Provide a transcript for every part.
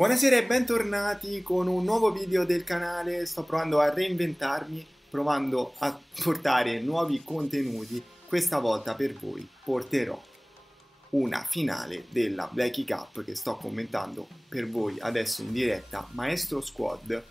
Buonasera e bentornati con un nuovo video del canale, sto provando a reinventarmi, provando a portare nuovi contenuti, questa volta per voi porterò una finale della Blacky Cup che sto commentando per voi adesso in diretta, Maestro Squad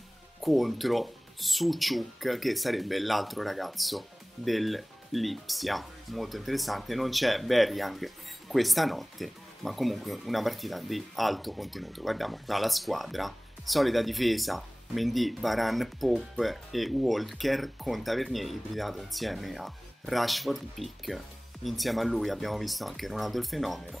contro Suchuk che sarebbe l'altro ragazzo dell'Ipsia, molto interessante, non c'è Beryang questa notte ma comunque una partita di alto contenuto. Guardiamo qua la squadra, solida difesa, Mendy, Varan, Pope e Walker con Tavernier ibridato insieme a Rashford Pick. Insieme a lui abbiamo visto anche Ronaldo il fenomeno,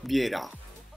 Viera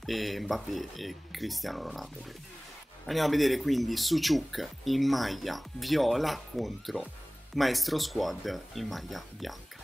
e Mbappé e Cristiano Ronaldo. Andiamo a vedere quindi Suchuk in maglia viola contro Maestro Squad in maglia bianca.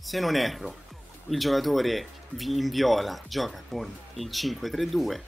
Se non erro, il giocatore in viola gioca con il 5-3-2.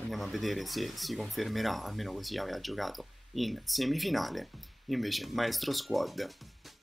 Andiamo a vedere se si confermerà, almeno così aveva giocato in semifinale. Invece Maestro Squad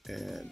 eh,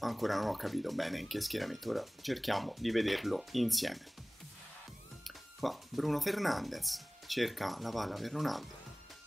ancora non ho capito bene in che schieramento. Ora cerchiamo di vederlo insieme. Qua Bruno Fernandez cerca la palla per Ronaldo.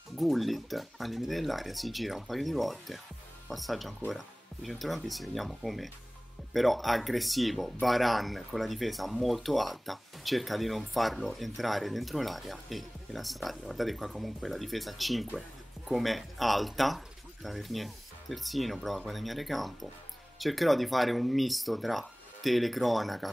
Gullit al limite dell'area si gira un paio di volte. Passaggio ancora dei centrocampisti, vediamo come però aggressivo, Varan con la difesa molto alta, cerca di non farlo entrare dentro l'area e, e la strada. Guardate qua comunque la difesa 5 come alta, Tavernier terzino, prova a guadagnare campo. Cercherò di fare un misto tra telecronaca,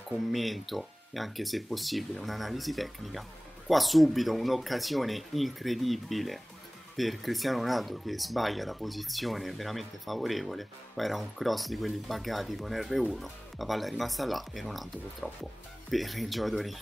commento e anche se possibile un'analisi tecnica. Qua subito un'occasione incredibile per Cristiano Ronaldo che sbaglia la posizione veramente favorevole, qua era un cross di quelli buggati con R1, la palla è rimasta là e Ronaldo purtroppo per i giocatori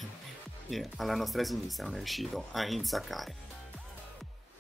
alla nostra sinistra non è riuscito a insaccare.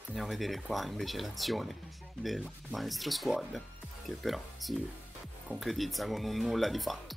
Andiamo a vedere qua invece l'azione del maestro squad che però si concretizza con un nulla di fatto.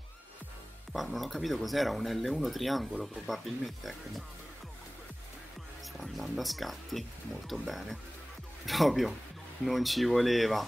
Qua non ho capito cos'era, un L1 triangolo probabilmente, ecco, sta andando a scatti, molto bene proprio non ci voleva.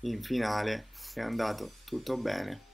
In finale è andato tutto bene.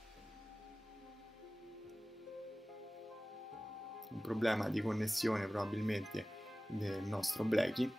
Un problema di connessione probabilmente del nostro Blacky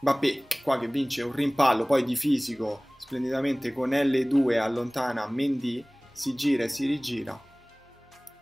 Mbappé qua che vince un rimpallo poi di fisico splendidamente con L2 allontana Mendy si gira e si rigira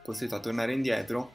costretto a tornare indietro,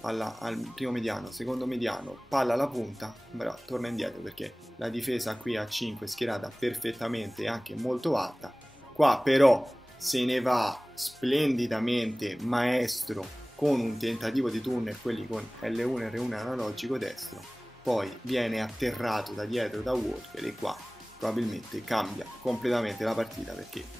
palla al primo mediano, secondo mediano, palla alla punta, però torna indietro perché la difesa qui a 5 è schierata perfettamente e anche molto alta. Qua però se ne va splendidamente maestro con un tentativo di tunnel, quelli con L1 e R1 analogico destro, poi viene atterrato da dietro da Walker e qua probabilmente cambia completamente la partita perché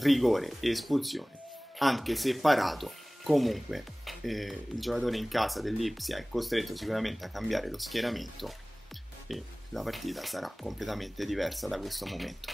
rigore e espulsione, anche se parato comunque eh, il giocatore in casa dell'Ipsia è costretto sicuramente a cambiare lo schieramento e la partita sarà completamente diversa da questo momento.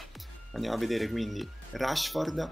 Andiamo a vedere quindi Rashford,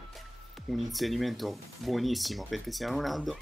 un inserimento buonissimo per Cristiano Ronaldo,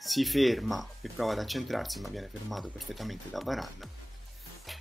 si ferma e prova ad accentrarsi ma viene fermato perfettamente da Varane.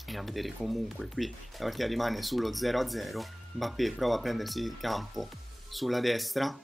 Andiamo a vedere comunque qui la partita rimane sullo 0-0, Mbappé prova a prendersi il campo sulla destra,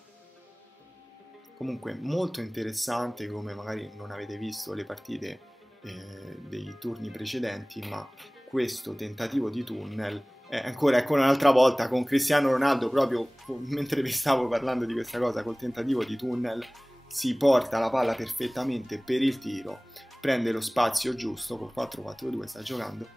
comunque molto interessante come magari non avete visto le partite eh, dei turni precedenti ma questo tentativo di tunnel è ancora ecco un'altra volta con Cristiano Ronaldo proprio mentre vi stavo parlando di questa cosa col tentativo di tunnel si porta la palla perfettamente per il tiro prende lo spazio giusto col 4-4-2 sta giocando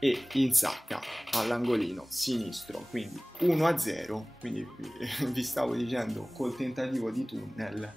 e insacca all'angolino sinistro, quindi 1-0, quindi vi stavo dicendo col tentativo di tunnel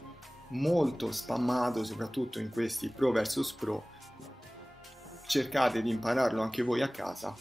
molto spammato soprattutto in questi pro vs pro cercate di impararlo anche voi a casa.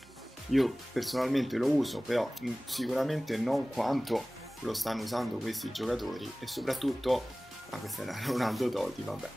Io personalmente lo uso però sicuramente non quanto lo stanno usando questi giocatori e soprattutto ah questo era Ronaldo Totti vabbè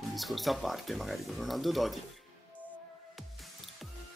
un discorso a parte magari con Ronaldo Totti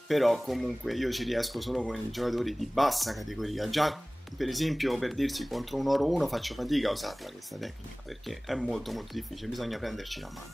però comunque io ci riesco solo con i giocatori di bassa categoria. Già per esempio per dirsi contro un oro 1 faccio fatica a usarla questa tecnica perché è molto molto difficile, bisogna prenderci la mano.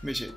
Invece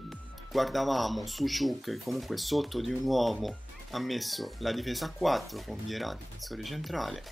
guardavamo su Chuk che comunque sotto di un uomo ha messo la difesa a 4 con Vierà difensore centrale.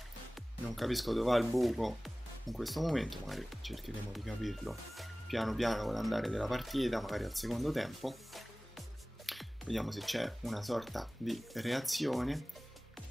Non capisco dove va il buco in questo momento, magari cercheremo di capirlo piano piano con l'andare della partita, magari al secondo tempo. Vediamo se c'è una sorta di reazione.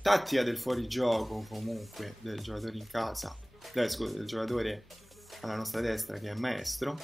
Tattica del fuorigioco comunque del giocatore in casa, eh, scusa, del giocatore alla nostra destra che è maestro.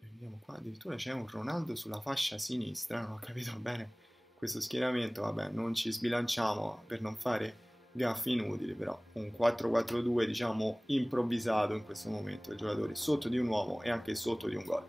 Vediamo qua, addirittura c'è un Ronaldo sulla fascia sinistra, non ho capito bene questo schieramento, vabbè non ci sbilanciamo per non fare gaffi inutili, però un 4-4-2 diciamo improvvisato in questo momento, il giocatore sotto di un uomo e anche sotto di un gol.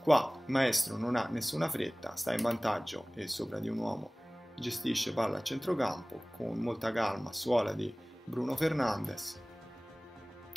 Qua Maestro non ha nessuna fretta, sta in vantaggio e sopra di un uomo gestisce palla a centrocampo con molta calma, suola di Bruno Fernandes,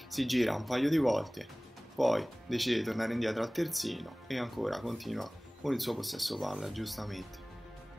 si gira un paio di volte, poi decide di tornare indietro al terzino e ancora continua con il suo possesso palla, giustamente.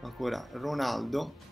Ancora Ronaldo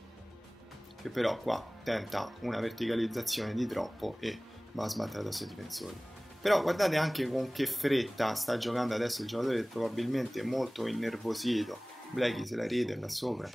che però qua tenta una verticalizzazione di troppo e va a sbattere addosso ai difensori. Però guardate anche con che fretta sta giocando adesso il giocatore probabilmente molto innervosito. Blackie se la ride là sopra.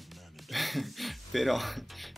però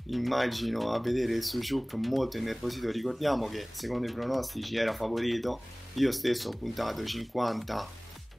immagino a vedere Suciuk molto innervosito. Ricordiamo che secondo i pronostici era favorito. Io stesso ho puntato 50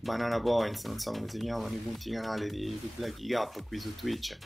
banana points, non so come si chiamano i punti canale di, di Blackie Cup qui su Twitch.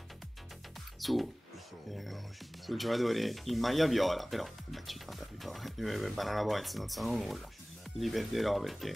Su eh, sul giocatore in maglia viola, però vabbè, 50 per Banana Points non sono nulla, li perderò perché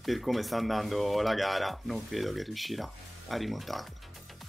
per come sta andando la gara non credo che riuscirà a rimontarla.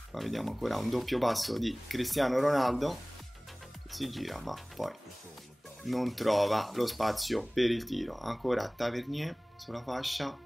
Qua vediamo ancora un doppio passo di Cristiano Ronaldo che si gira ma poi non trova lo spazio per il tiro. Ancora Tavernier sulla fascia,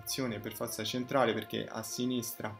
azione per forza centrale perché a sinistra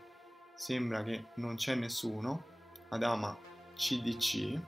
sembra che non c'è nessuno. Adama CDC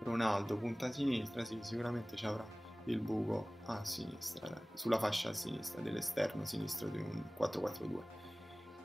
Ronaldo punta a sinistra sì sicuramente ci avrà il buco a sinistra sulla fascia a sinistra dell'esterno sinistro di un 4-4-2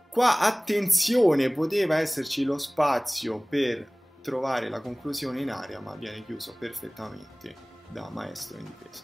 qua attenzione poteva esserci lo spazio per trovare la conclusione in area ma viene chiuso perfettamente da maestro in difesa.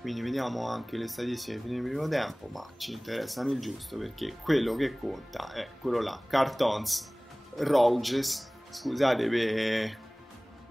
Quindi vediamo anche le statistiche del primo tempo ma ci interessano il giusto perché quello che conta è quello là. Cartons Rouges scusate per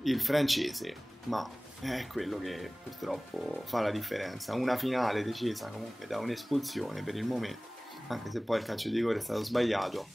il francese, ma è quello che purtroppo fa la differenza. Una finale decisa comunque da un'espulsione per il momento, anche se poi il calcio di rigore è stato sbagliato,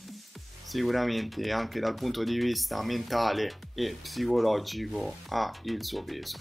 sicuramente anche dal punto di vista mentale e psicologico ha il suo peso.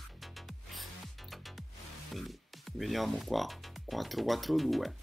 Quindi vediamo qua 4-4-2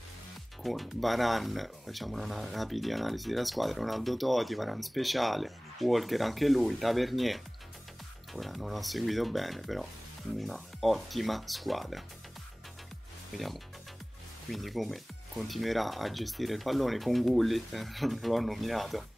con Varan, facciamo una rapida analisi della squadra, Ronaldo Toti, Varan speciale, Walker anche lui, Tavernier, ora non ho seguito bene però una ottima squadra. Vediamo quindi come continuerà a gestire il pallone con Gullit, non l'ho nominato,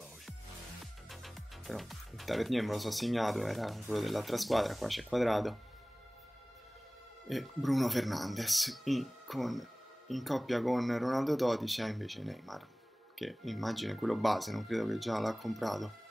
però il Tavernier me lo so segnato, era quello dell'altra squadra, qua c'è quadrato. E Bruno Fernandes in, con, in coppia con Ronaldo Totti c'è invece Neymar, che immagino è quello base, non credo che già l'ha comprato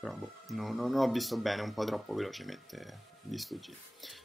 però boh, no, non ho visto bene, un po' troppo velocemente di sfuggire.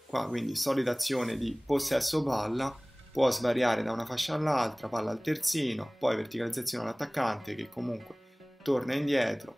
Qua quindi solita azione di possesso palla, può svariare da una fascia all'altra, palla al terzino, poi verticalizzazione all'attaccante che comunque torna indietro,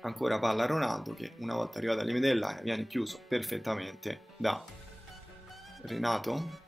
ancora palla a Ronaldo che una volta arrivato al limite dell'area viene chiuso perfettamente da Renato,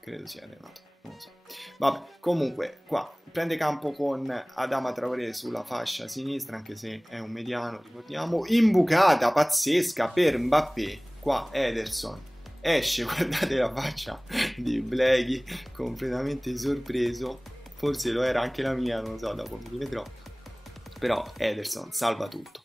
credo sia Renato so. Vabbè, comunque qua prende campo con Adama Traoré sulla fascia sinistra, anche se è un mediano, ricordiamo. Imbucata pazzesca per Mbappé. Qua Ederson esce, guardate la faccia di Blaghi, completamente sorpreso. Forse lo era anche la mia, non so, dopo mi rivedrò. Però Ederson salva tutto.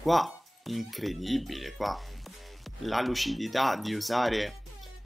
Qua incredibile, qua la lucidità di usare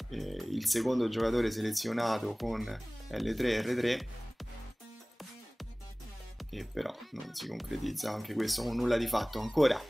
eh, il secondo giocatore selezionato con L3 R3 che però non si concretizza anche questo con nulla di fatto. Ancora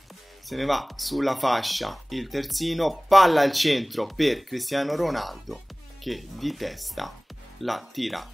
se ne va sulla fascia il terzino palla al centro per Cristiano Ronaldo che di testa la tira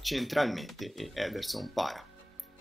centralmente e Ederson para.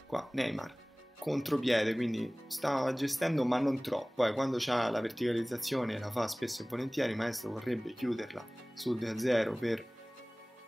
Qua Neymar contropiede, quindi sta gestendo ma non troppo. Poi quando c'ha la verticalizzazione la fa spesso e volentieri, maestro vorrebbe chiuderla sul 2-0 per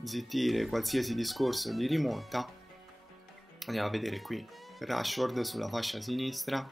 zittire qualsiasi discorso di rimonta. Andiamo a vedere qui Rashford sulla fascia sinistra,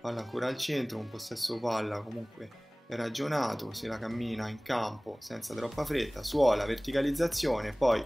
palla ancora al centro, un possesso palla comunque ragionato, se la cammina in campo senza troppa fretta, suola, verticalizzazione, poi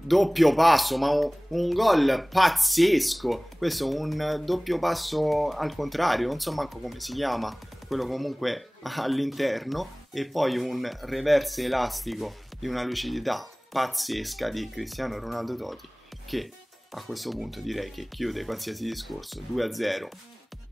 doppio passo, ma un, un gol pazzesco. Questo è un doppio passo al contrario, non so manco come si chiama, quello comunque all'interno, e poi un reverse elastico di una lucidità pazzesca di Cristiano Ronaldo Toti che a questo punto direi che chiude qualsiasi discorso 2-0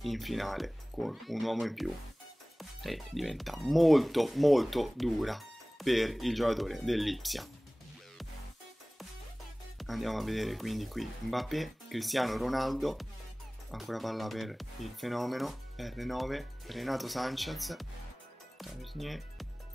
in finale con un uomo in più e diventa molto molto dura per il giocatore dell'Ipsia. Andiamo a vedere quindi qui. Mbappé, Cristiano Ronaldo, ancora palla per il fenomeno, R9, Renato Sanchez, Tavernier,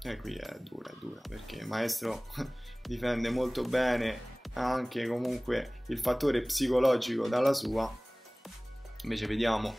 e qui è dura, è dura perché maestro difende molto bene anche comunque il fattore psicologico dalla sua. Invece vediamo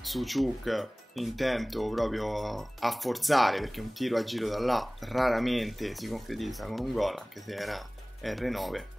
Suchuk intento proprio a forzare perché un tiro a giro da là raramente si concretizza con un gol anche se era R9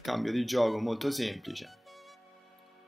cambio di gioco molto semplice.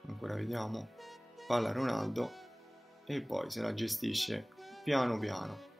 Ancora vediamo. Palla Ronaldo. E poi se la gestisce piano piano.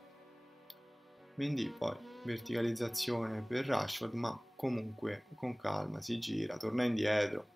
Quindi poi verticalizzazione per Rashford, ma comunque con calma si gira, torna indietro,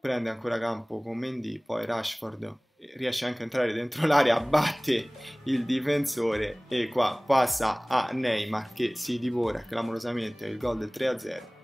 prende ancora campo con Mendy, poi Rashford riesce anche a entrare dentro l'area, batte il difensore e qua passa a Neymar che si divora clamorosamente il gol del 3-0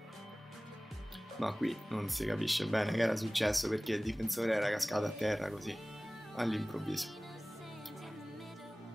ma qui non si capisce bene che era successo perché il difensore era cascato a terra così all'improvviso.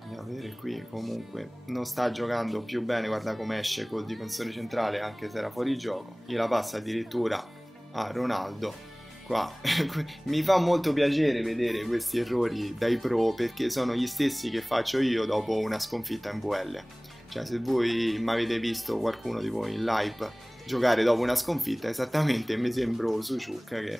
Andiamo a vedere qui comunque non sta giocando più bene guarda come esce col difensore centrale anche se era fuori gioco gliela passa addirittura a Ronaldo. Qua mi fa molto piacere vedere questi errori dai pro perché sono gli stessi che faccio io dopo una sconfitta in VL cioè se voi mi avete visto qualcuno di voi in live giocare dopo una sconfitta esattamente mi sembro Suciuk che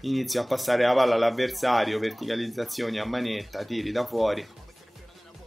inizia a passare la palla all'avversario verticalizzazioni a manetta tiri da fuori.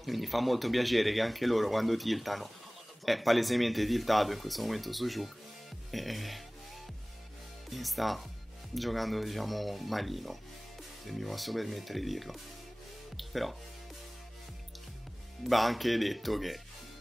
Quindi fa molto piacere che anche loro quando tiltano è palesemente tiltato in questo momento Suchuk e, e sta giocando diciamo malino se mi posso permettere di dirlo. Però va anche detto che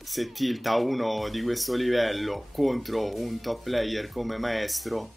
se tilta uno di questo livello contro un top player come maestro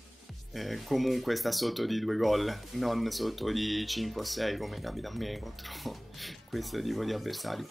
eh, comunque sta sotto di due gol, non sotto di 5 o 6 come capita a me contro questo tipo di avversari.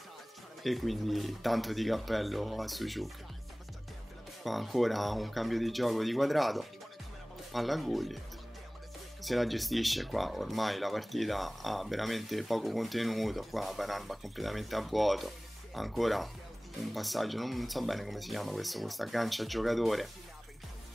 E quindi tanto di cappello a Suchuk. Qua ancora un cambio di gioco di quadrato, palla a Gullit. Se la gestisce qua, ormai la partita ha veramente poco contenuto, qua Baran va completamente a vuoto, ancora un passaggio, non so bene come si chiama questo, questa aggancia giocatore,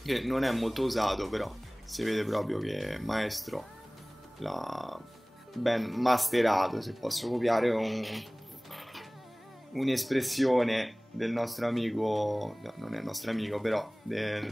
che non è molto usato però si vede proprio che Maestro l'ha ben masterato, se posso copiare un, un'espressione del nostro amico, no, non è nostro amico però, del,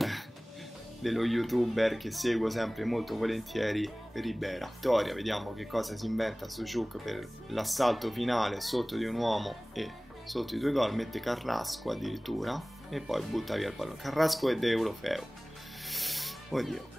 dello youtuber che seguo sempre molto volentieri, Ribera. Vittoria, vediamo che cosa si inventa su Ciuc per l'assalto finale sotto di un uomo e sotto i due gol, mette Carrasco addirittura e poi butta via il pallone. Carrasco e Deulofeu. Oddio,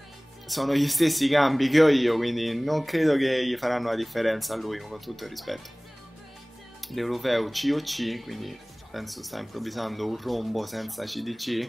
sono gli stessi cambi che ho io, quindi non credo che gli faranno la differenza a lui, con tutto il rispetto. L'Europeo COC, quindi penso sta improvvisando un rombo senza CDC,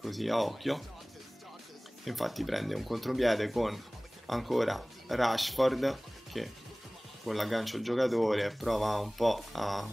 così a occhio. Infatti prende un contropiede con ancora Rashford che con l'aggancio giocatore prova un po' a,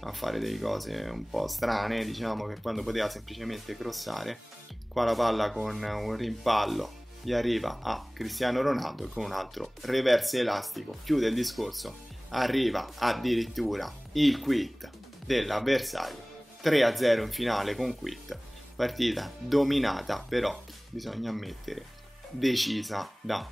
a fare delle cose un po' strane, diciamo che quando poteva semplicemente crossare qua la palla con un rimpallo gli arriva a Cristiano Ronaldo e con un altro reverse elastico. Chiude il discorso arriva addirittura il quit dell'avversario. 3-0 in finale con quit. Partita dominata però bisogna ammettere decisa da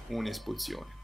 un'espulsione.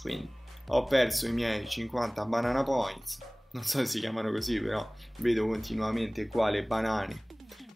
Quindi ho perso i miei 50 banana points non so se si chiamano così però vedo continuamente qua le banane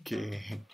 che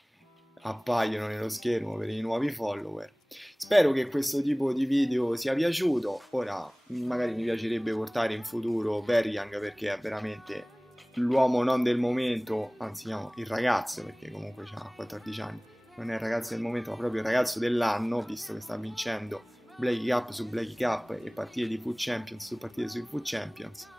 appaiono nello schermo per i nuovi follower. Spero che questo tipo di video sia piaciuto, ora magari mi piacerebbe portare in futuro Verjang perché è veramente l'uomo non del momento, anzi no, il ragazzo perché comunque ha 14 anni, non è il ragazzo del momento ma proprio il ragazzo dell'anno, visto che sta vincendo Blakey Cup su Blakey Cup e partite di Food Champions su partite sui Food Champions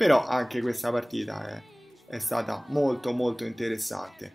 Però anche questa partita è, è stata molto molto interessante.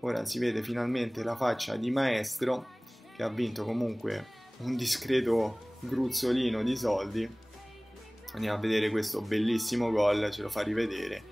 Ora si vede finalmente la faccia di Maestro che ha vinto comunque un discreto gruzzolino di soldi. Andiamo a vedere questo bellissimo gol, ce lo fa rivedere.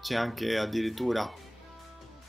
C'è anche addirittura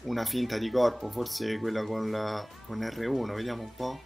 una finta di corpo, forse quella con, la, con R1, vediamo un po'.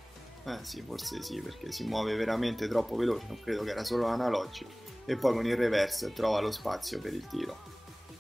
Eh sì, forse sì, perché si muove veramente troppo veloce, non credo che era solo analogico. E poi con il reverse trova lo spazio per il tiro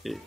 e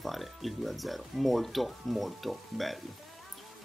fare il 2-0. Molto molto bello.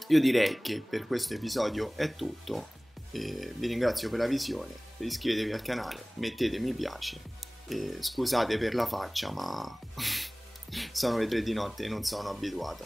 Io direi che per questo episodio è tutto. E vi ringrazio per la visione, iscrivetevi al canale, mettete mi piace e scusate per la faccia ma sono le 3 di notte e non sono abituato.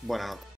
Buonanotte.